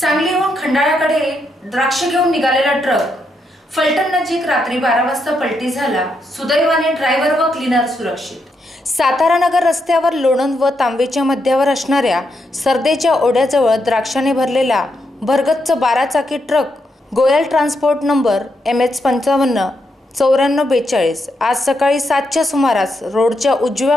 सांगलीहून खंडाळ्याकडे द्राक्ष घेऊन निघालेला ट्रक फलटण नजीक रात्री बारा वाजता पलटी झाला. सुदैवाने ड्रायव्हर व क्लिनर सुरक्षित. सातारा नगर रस्त्यावर लोणंद व तांबेच्या मध्यावर असणाऱ्या सरदेच्या ओढ्याजवळ द्राक्षाने भरलेला भरगच्च बारा चाकी truck Goyal transport number M H पंचावन्न चौऱ्याण्णव बेचाळीस आज सकाळी सातच्या सुमारास रोडच्या उजव्या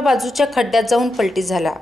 बाजूच्या खड्ड्यात जाऊन पलटी झाला.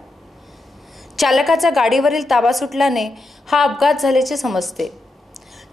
चालकाचा गाडीवरील ताबा सुटल्याने हा अपघात झाल्याचे समजते.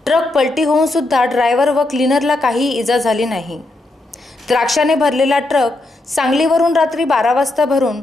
ट्रक पलटी होऊन सुद्धा ड्रायव्हर व क्लीनरला काही इजा झाली नाही. द्राक्षाने भरलेला ट्रक सांगलीवरून रात्री बारा वाजता भरून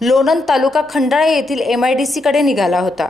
लोणंद तालुका खंडाळा येथील एम आय डी सीकडे निघाला होता.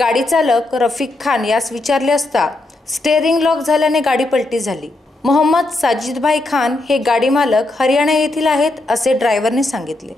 गाडी चालक रफिक खान यास विचारले असता स्टेअरिंग लॉक झाल्याने गाडी पलटी झाली. मोहम्मद साजिदभाई खान हे गाडी मालक हरियाणा येथील आहेत असे ड्रायव्हरने सांगितले.